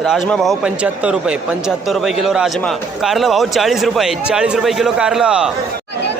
राजमा भाव पंच्याहत्तर रुपये. पंच्याहत्तर रुपये किलो राजमा. कारलं भाव चाळीस रुपये. चाळीस रुपये किलो कारलं.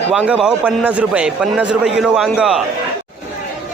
वांग भाव पन्नास रुपये. पन्नास रुपये किलो वांग.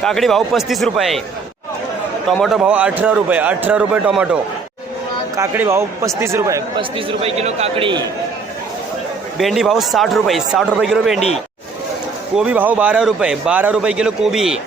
काकडी भाव पस्तीस रुपये. टोमॅटो भाव अठरा रुपये. अठरा रुपये टोमॅटो. काकडी भाव पस्तीस रुपये. पस्तीस रुपये किलो काकडी. भेंडी भाव साठ रुपये. साठ रुपये किलो भेंडी. कोबी भाव बारा रुपये. बारा रुपये किलो कोबी.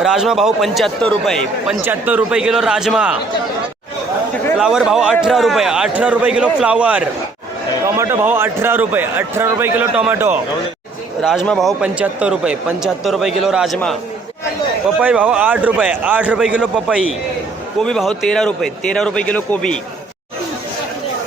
राजमा भाव पंच्याहत्तर रुपये. पंच्याहत्तर रुपये किलो राजमा. फ्लावर भाव अठरा रुपये अठरा रुपये किलो फ्लावर टोमॅटो भाव अठरा रुपये अठरा रुपये किलो टोमॅटो राजमा भाव पंच्याहत्तर रुपये पंच्याहत्तर रुपये किलो राजमा. पपई भाव आठ रुपये आठ रुपये किलो पपई. कोबी भाव तेरा रुपये तेरा रुपये किलो कोबी.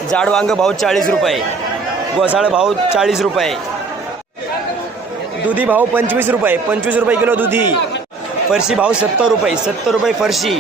जाड वांग भाव चाळीस रुपये घोसाळ भाव चाळीस रुपये. दुधी भाव पंचवीस रुपये पंचवीस रुपये किलो दुधी. फरशी भाव सत्तर रुपये सत्तर रुपये फरशी.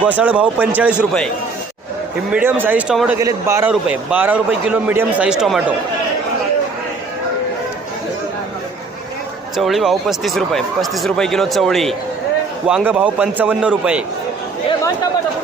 घोसाळ भाव पंचेचाळीस रुपये. हे मिडियम साईज टोमॅटो केलेत बारा रुपये. बारा रुपये किलो मिडियम साईज टोमॅटो चवळी भाव पस्तीस रुपये. पस्तीस रुपये किलो चवळी. वांग भाव पंचावन्न रुपये.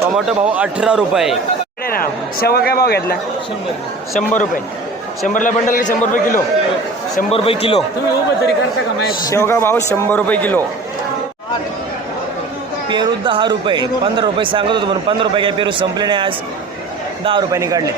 टोमॅटो भाव अठरा रुपये. ना शेवा काय भाव घेतला? शंभर रुपये. शंभरला बंडल की शंभर रुपये किलो? शंभर रुपये किलो. शेवगा भाव शंभर रुपये किलो. पेरू दहा रुपये. पंधरा रुपये सांगत होतो म्हणून पंधरा रुपये काय पेरू संपले नाही आज. दहा रुपयाने काढले.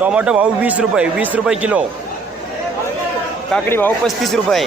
टोमॅटो भाव वीस रुपये वीस रुपये किलो. काकडी भाव पस्तीस रुपये.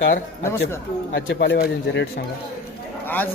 कार आजचे आजचे पालेभाज्यांचे रेट सांगा. आज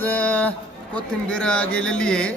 कोथिंबीर गेलेली आहे.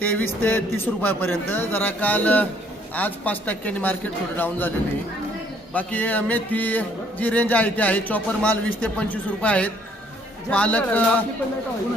तेवीस ते तीस रुपयापर्यंत. जरा काल आज पाच टक्क्यांनी मार्केट थोडं डाऊन झालेलं आहे. बाकी मेथी जी रेंज आहे ती आहे चॉपर माल वीस ते पंचवीस रुपये आहेत. पालक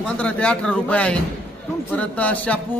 पंधरा ते अठरा रुपये आहे. परत शापू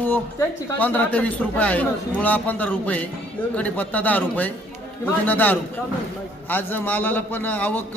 पंधरा ते वीस रुपये आहे. मुळा पंधरा रुपये कढीपत्ता दहा रुपये पुदिना दहा रुपये आज मालाला पण आवक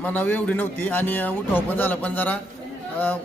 म्हणावी एवढी नव्हती. आणि उठाव पण झाला पण जरा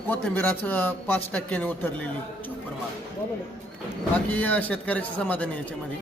कोथिंबीराच पाच टक्क्याने उतरलेली चॉपर माल. बाकी शेतकऱ्याची समाधानी याच्यामध्ये.